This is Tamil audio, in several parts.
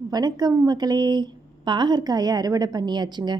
வணக்கம் மக்களே. பாகற்காயை அறுவடை பண்ணியாச்சுங்க.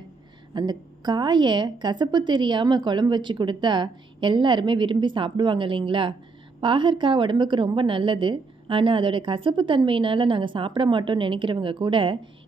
அந்த காயை கசப்பு தெரியாமல் குழம்பு வச்சு கொடுத்தா எல்லாருமே விரும்பி சாப்பிடுவாங்க இல்லைங்களா? பாகற்காய் உடம்புக்கு ரொம்ப நல்லது. ஆனால் அதோட கசப்பு தன்மையினால் நாங்கள் சாப்பிட மாட்டோம்னு நினைக்கிறவங்க கூட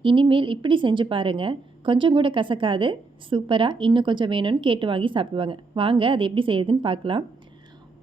இனிமேல் இப்படி செஞ்சு பாருங்கள் கொஞ்சம் கூட கசக்காது. சூப்பராக இன்னும் கொஞ்சம் வேணும்னு கேட்டு வாங்கி சாப்பிடுவாங்க. வாங்க அது எப்படி செய்யுதுன்னு பார்க்கலாம்.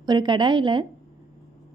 ஒரு கடாயில்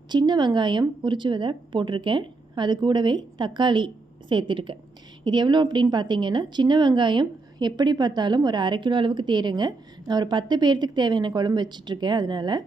சின்ன வெங்காயம் உரிச்சுவதை போட்டிருக்கேன். அது கூடவே தக்காளி சேர்த்துருக்கேன் இது எவ்வளோ அப்படின்னு பார்த்தீங்கன்னா சின்ன வெங்காயம் எப்படி பார்த்தாலும் ஒரு அரை கிலோ அளவுக்கு தேருங்க. நான் ஒரு பத்து பேர்த்துக்கு தேவையான குழம்பு வச்சிட்ருக்கேன் அதனால்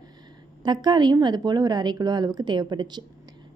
தக்காளியும் அது போல் ஒரு அரை கிலோ அளவுக்கு தேவைப்படுச்சு.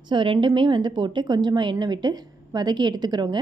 ஸோ ரெண்டுமே வந்து போட்டு கொஞ்சமாக எண்ணெய் விட்டு வதக்கி எடுத்துக்கிறோங்க.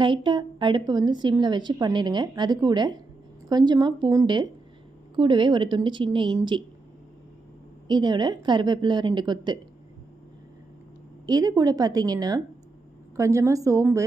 லைட்டாக அடுப்பு வந்து சிம்மில் வச்சு பண்ணிடுங்க. அது கூட கொஞ்சமாக பூண்டு கூடவே ஒரு துண்டு சின்ன இஞ்சி இதோட கருவேப்பிலை ரெண்டு கொத்து. இது கூட பார்த்திங்கன்னா கொஞ்சமாக சோம்பு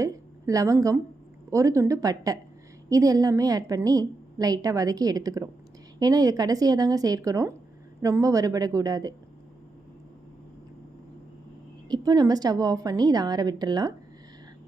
லவங்கம் ஒரு துண்டு பட்டை. இது எல்லாமே ஆட் பண்ணி லைட்டாக வதக்கி எடுத்துக்கிறோம். ஏன்னா இது கடைசியாக தாங்க சேர்க்குறோம். ரொம்ப வருபடக்கூடாது இப்போ நம்ம ஸ்டவ் ஆஃப் பண்ணி இதை ஆற விட்டுடலாம்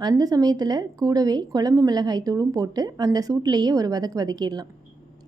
அந்த சமயத்தில் கூடவே குழம்பு மிளகாய் தூளும் போட்டு அந்த சூட்லேயே ஒரு வதக்கு வதக்கிடலாம்.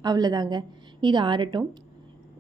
அவ்வளோதாங்க இது ஆறட்டும்.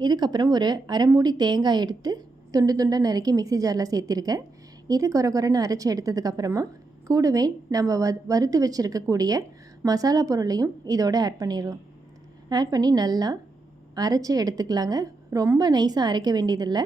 இதுக்கப்புறம் ஒரு அரை மூடி தேங்காய் எடுத்து துண்டு துண்டாக நறுக்கி மிக்சி ஜாரில் சேர்த்திருக்கேன். இது குறை குறைன்னு அரைச்சி எடுத்ததுக்கப்புறமா கூடவே நம்ம வ வறுத்து வச்சுருக்கக்கூடிய மசாலா பொருளையும் இதோட ஆட் பண்ணிடலாம். ஆட் பண்ணி நல்லா அரைச்சி எடுத்துக்கலாங்க. ரொம்ப நைஸாக அரைக்க வேண்டியதில்லை.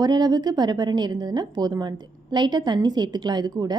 ஓரளவுக்கு பரபரன்னு இருந்ததுன்னா போதுமானது. லைட்டாக தண்ணி சேர்த்துக்கலாம் இது கூட.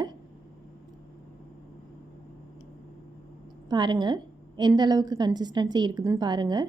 பாருங்கள் எந்த அளவுக்கு கன்சிஸ்டன்சி இருக்குதுன்னு பாருங்கள்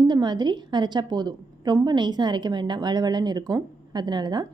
இந்த மாதிரி அரைச்சா போதும். ரொம்ப நைஸாக அரைக்க வேண்டாம். வளவளன்னு இருக்கும். அதனால தான்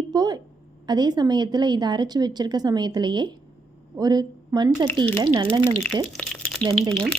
இப்போது அதே சமயத்தில் இதை அரைச்சி வச்சுருக்க சமயத்திலையே ஒரு மண் சட்டியில் நல்லெண்ணெய் விட்டு வெந்தயம்.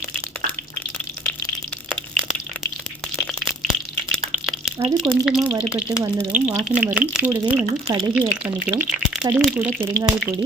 அது கொஞ்சமாக வறுபட்டு வந்ததும் வாசனை வரும். கூடவே வந்து கடுகு ஆட் பண்ணிக்கிறோம். கடுகு கூட பெருங்காய பொடி.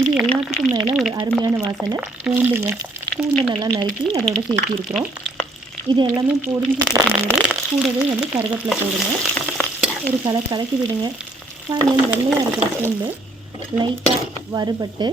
இது எல்லாத்துக்கும் மேலே ஒரு அருமையான வாசனை. பூண்டுங்க. பூண்டை நல்லா நறுக்கி அதோட சேர்த்திருக்கிறோம். இது எல்லாமே பொடிஞ்சிட்டு இருக்கும்போது கூடவே வந்து கருவேப்பிலை போடுங்க. ஒரு கலர் கலக்கி விடுங்க. பாருங்கள் வெள்ளையாக இருக்கிற பூண்டு லைட்டாக வறுபட்டு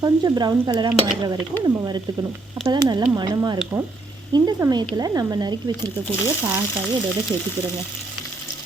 கொஞ்சம் ப்ரௌன் கலராக மாறுற வரைக்கும் நம்ம வறுத்துக்கணும். அப்போ தான் நல்லா மணமாக இருக்கும். இந்த சமயத்தில் நம்ம நறுக்கி வச்சுருக்கக்கூடிய பாகக்காயை இதோட சேர்த்துக்கிறோங்க.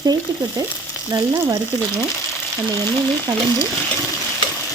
சேர்த்துக்கிட்டு நல்லா வறுத்து விடுறோம் அந்த எண்ணெயிலே கலந்து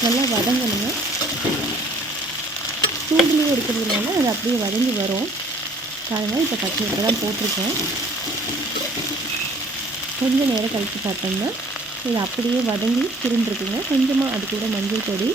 நல்லா வதங்கணுங்க. சூடுலேயே இருக்கிறதுனால அது அப்படியே வதங்கி வரும். பாருங்கள் இப்போ பச்சை தான் போட்டிருக்கேன். கொஞ்சம் நேரம் கழித்து பார்த்தோம்னா இது அப்படியே வதங்கி திரும்பிருக்குங்க. கொஞ்சமாக அது கூட மஞ்சள் பொடி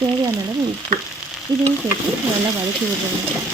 தேவையான அளவு உப்பு. இதுவும் சேர்த்து நல்லா வதக்கி விடுறோங்க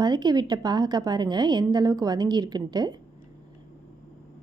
வதக்கி விட்ட பாகக்காய் பாருங்கள் எந்த அளவுக்கு வதங்கி இருக்குன்ட்டு.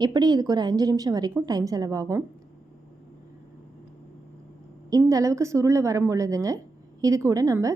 எப்படி இதுக்கு ஒரு அஞ்சு நிமிஷம் வரைக்கும் டைம் செலவாகும்? இந்த அளவுக்கு சுருளை வரும் பொழுதுங்க இது கூட நம்ம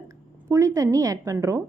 புளி தண்ணி ஆட் பண்ணுறோம்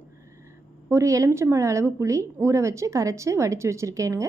ஒரு எலுமிச்சம்பழம் அளவு புளி ஊற வச்சு கரைச்சி வடித்து வச்சுருக்கேனுங்க.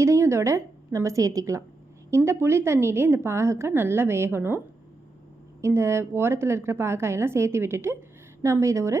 இதையும் இதோட நம்ம சேர்த்திக்கலாம். இந்த புளி தண்ணியிலே இந்த பாகக்காய் நல்லா வேகணும். இந்த ஓரத்தில் இருக்கிற பாகக்காயெல்லாம் சேர்த்து விட்டுட்டு நம்ம இதை ஒரு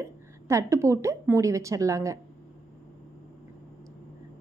தட்டு போட்டு மூடி வச்சிடலாங்க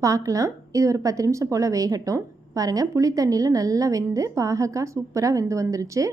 பார்க்கலாம். இது ஒரு பத்து நிமிஷம் போல் வேகட்டும். பாருங்கள் புளி தண்ணியில் நல்லா வெந்து பாகக்காய் சூப்பராக வெந்து வந்துருச்சு.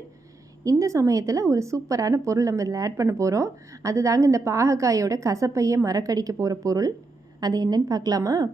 இந்த சமயத்தில் ஒரு சூப்பரான பொருள் நம்ம இதில் ஆட் பண்ண போகிறோம் அதுதாங்க இந்த பாகக்காயோட கசப்பையே மறக்கடிக்க போகிற பொருள். அது என்னன்னு பார்க்கலாமா?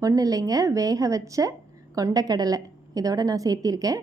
ஒன்றும் இல்லைங்க வேக வச்ச கொண்டக்கடலை. இதோட நான் சேர்த்திருக்கேன்.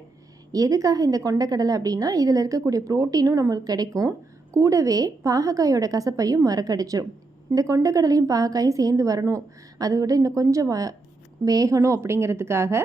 எதுக்காக இந்த கொண்டக்கடலை அப்படின்னா இதில் இருக்கக்கூடிய ப்ரோட்டீனும் நம்மளுக்கு கிடைக்கும். கூடவே பாகக்காயோட கசப்பையும் மறக்கடிச்சிடும் இந்த கொண்டக்கடலையும் பாகக்காயும் சேர்ந்து வரணும். அதை விட இன்னும் கொஞ்சம் வ வேகணும் அப்படிங்கிறதுக்காக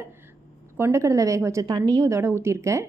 கொண்டக்கடலை வேக வச்ச தண்ணியும் இதோட ஊற்றிருக்கேன்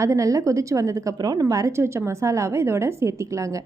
அது நல்லா கொதித்து வந்ததுக்கப்புறம் நம்ம அரைச்சி வச்ச மசாலாவை இதோட சேர்த்திக்கலாங்க.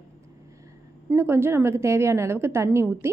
இன்னும் கொஞ்சம் நம்மளுக்கு தேவையான அளவுக்கு தண்ணி ஊற்றி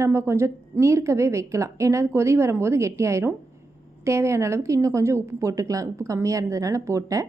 நம்ம கொஞ்சம் நீர்க்கவே வைக்கலாம். ஏன்னா அது கொதி வரும்போது கெட்டியாயிரும். தேவையான அளவுக்கு இன்னும் கொஞ்சம் உப்பு போட்டுக்கலாம். உப்பு கம்மியாக இருந்ததுனால போட்டேன்.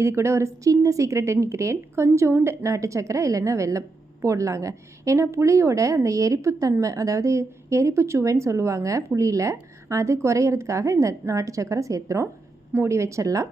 இது கூட ஒரு சின்ன சீக்ரெட் நிற்கிறேன் கொஞ்சோண்டு நாட்டு சக்கரை இல்லைன்னா வெள்ளம் போடலாங்க. ஏன்னா புளியோட அந்த எரிப்புத்தன்மை அதாவது எரிப்பு சுவைன்னு சொல்லுவாங்க புளியில் அது குறையிறதுக்காக இந்த நாட்டு சக்கரை சேர்த்துறோம். மூடி வச்சிடலாம்.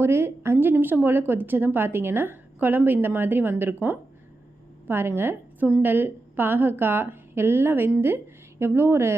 ஒரு அஞ்சு நிமிஷம் போல் கொதித்ததும் பார்த்திங்கன்னா குழம்பு இந்த மாதிரி வந்திருக்கும். பாருங்கள் சுண்டல் பாகக்காய் எல்லாம் வெந்து எவ்வளோ ஒரு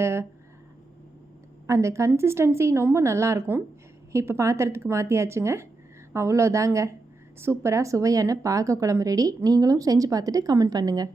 அந்த கன்சிஸ்டன்சி ரொம்ப நல்லாயிருக்கும். இப்போ பாத்திரத்துக்கு மாற்றியாச்சுங்க அவ்வளோதாங்க. சூப்பராக சுவையான பாக குழம்பு ரெடி நீங்களும் செஞ்சு பார்த்துட்டு கமெண்ட் பண்ணுங்கள்